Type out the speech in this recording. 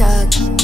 shock.